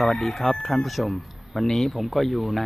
สวัสดีครับท่านผู้ชม วันนี้ผมก็อยู่ใน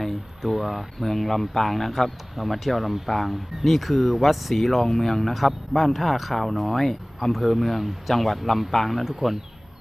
ตัวเมืองลำปางนะครับ เรามาเที่ยวลำปาง นี่คือวัดศรีรองเมืองนะครับ บ้านท่าข่าวน้อยอำเภอเมือง จังหวัดลำปางนะทุกคน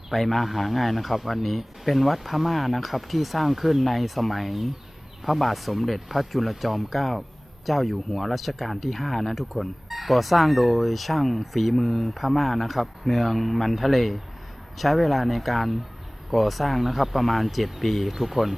ไปมาหาง่ายนะครับ วันนี้เป็นวัดพม่านะครับที่สร้างขึ้นในสมัย พระบาทสมเด็จพระจุลจอมเกล้าเจ้าอยู่หัวรัชกาลที่ 5 นะทุกคนก่อสร้างโดยช่างฝีมือพม่านะครับ เมืองมันทะเล ใช้เวลาในการ ก่อสร้างนะครับประมาณ 7 ปีทุกคน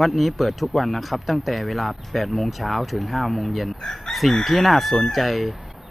วัดนี้เปิดทุกวันนะครับ ตั้งแต่เวลา 8 โมงเช้าถึง 5 โมงเย็น สิ่งที่น่าสนใจ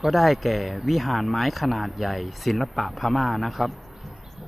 ก็ได้แก่วิหารไม้ขนาดใหญ่ ศิลปะพม่านะครับ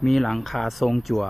มีหลังคาทรงจั่ว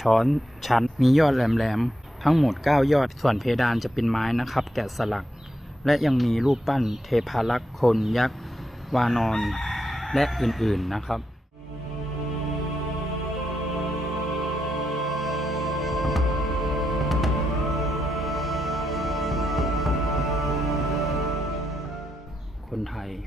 ช้อนชั้น มียอดแหลมๆ ทั้งหมด 9 ยอด ส่วนเพดานจะเป็นไม้นะครับ แกะสลัก และยังมีรูปปั้นเทพารักษ์คนยักษ์ วานอน และอื่นๆนะครับ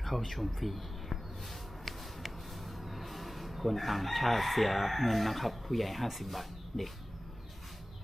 เข้าชมฟรี คนต่างชาติเสียเงินนะครับ ผู้ใหญ่ 50 บาท เด็ก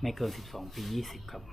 ไม่เกิน 12 ปี 20 ครับ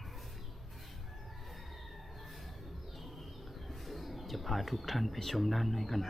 จะพาทุกท่านไปชมด้านในกัน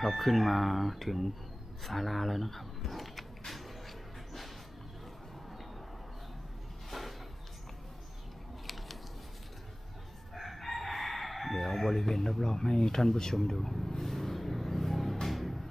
เราขึ้นมาถึงศาลาแล้วนะครับ เดี๋ยวบ ริเวณรอบๆให้ท่านผู้ชมดู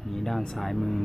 นี่ด้านซ้ายมือ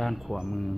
ด้านขวามือ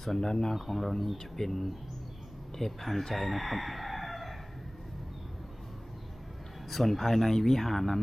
ส่วนด้านหน้าของเรานี่จะเป็นเทพพันใจนะครับ ส่วนภายในวิหารนั้น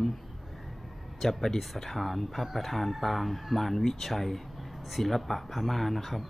จะประดิษฐานพระประธานปางมารวิชัย ศิลปะพม่านะครับ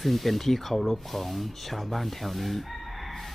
ซึ่งเป็นที่เคารพของชาวบ้านแถวนี้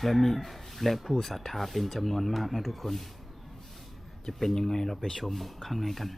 และมีและผู้ศรัทธาเป็นจำนวนมากนะทุกคน จะเป็นยังไงเราไปชมข้างในกัน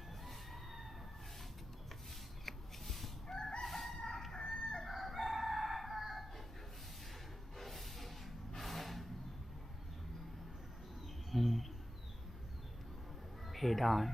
เพดาน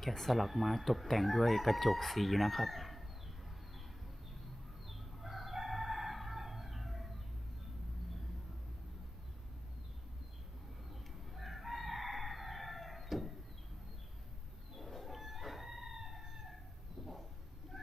แกะสลักไม้ตกแต่งด้วยกระจกสีนะครับ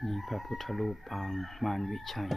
มี พุทธรูปปางมารวิชัย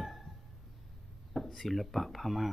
ศิลปะพม่า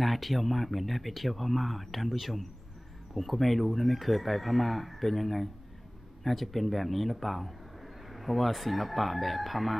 น่าเที่ยวมากเหมือนได้ไปเที่ยวพม่าท่านผู้ชม ผมก็ไม่รู้นะไม่เคยไปพม่าเป็นยังไง น่าจะเป็นแบบนี้หรือเปล่า เพราะว่าศิลปะแบบพม่า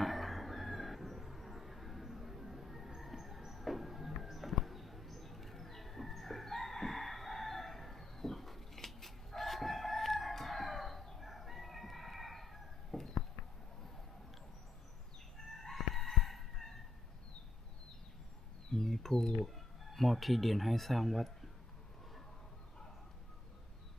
มีผู้ มอบที่ดินให้สร้างวัด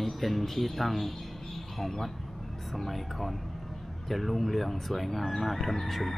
นี่เป็นที่ตั้งของวัดสมัยก่อน จะรุ่งเรืองสวยงามมากท่านผู้ชม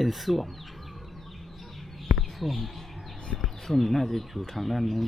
เป็นส้วมส้วมส้วมน่าจะอยู่ทางด้านนู้น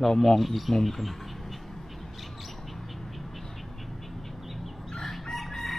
เรามองอีกมุมกัน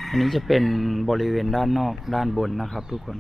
อันนี้จะเป็นบริเวณด้านนอกด้านบนนะครับทุกคน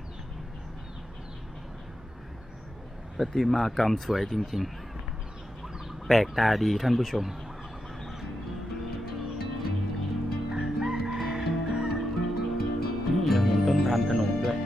ประติมากรรมสวยจริง ๆ แปลกตาดีท่านผู้ชม ทานขนมด้วย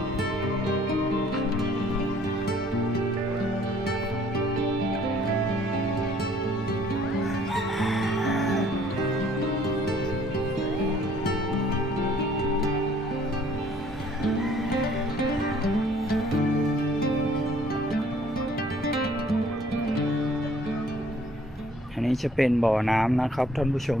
จะเป็นบ่อน้ำนะครับท่านผู้ชม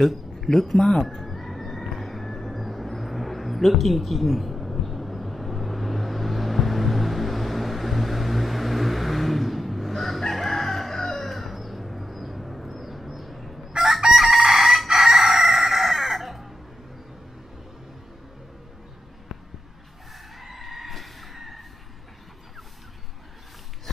ลึก ลึกมาก ลึกจริง ๆ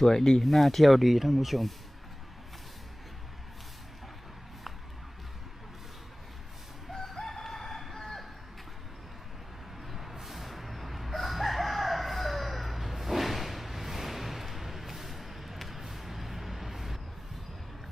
วยดี น่าเที่ยวดีท่านผู้ชม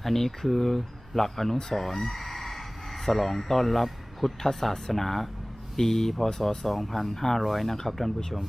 อันนี้คือหลักอนุสรณ์สลองต้อนรับพุทธศาสนา ปี พศ 2500 นะครับท่านผู้ชม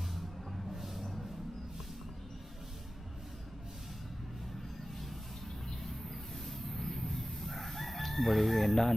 บริเวณด้าน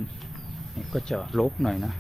นี้ก็จะลกหน่อยนะ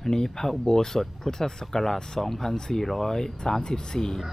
อันนี้พระอุโบสถพุทธศักราช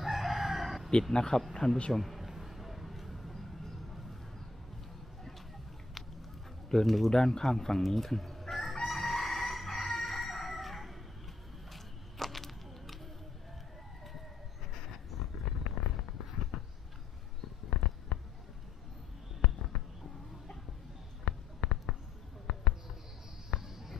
2434 ปิดนะครับท่านผู้ชม เดินดูด้านข้างฝั่งนี้กัน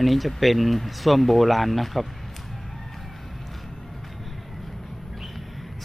อันนี้จะเป็นส้วมโบราณนะครับ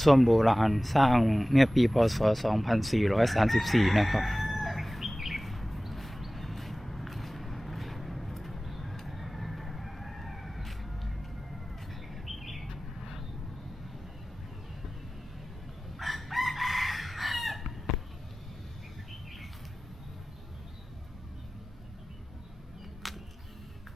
ส้วมโบราณสร้างเมื่อปีพศ 2434 นะครับ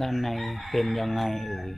ด้านในเป็นยังไงเอ่ย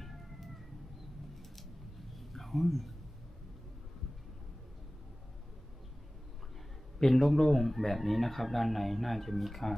เป็นโล่งๆแบบนี้นะครับ ด้านในน่าจะมีการ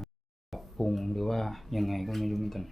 ปรับปรุงหรือว่ายังไงก็ไม่รู้เหมือนกัน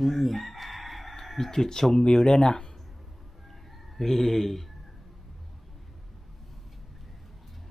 นี่มีจุดชมวิวด้วยนะเฮ้ย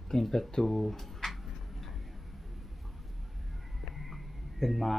เป็นประตู เป็นไม้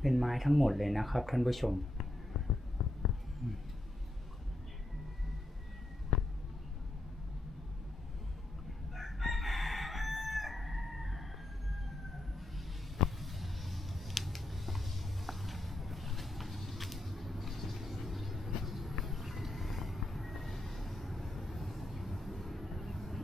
เป็นไม้ทั้งหมดเลยนะครับ ท่านผู้ชม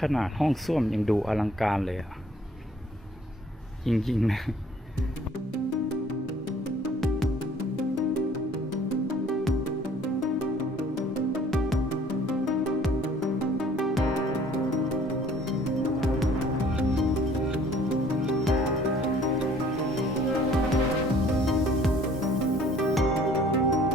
ขนาดห้องส้วมยังดูอลังการเลยอะจริงๆนะ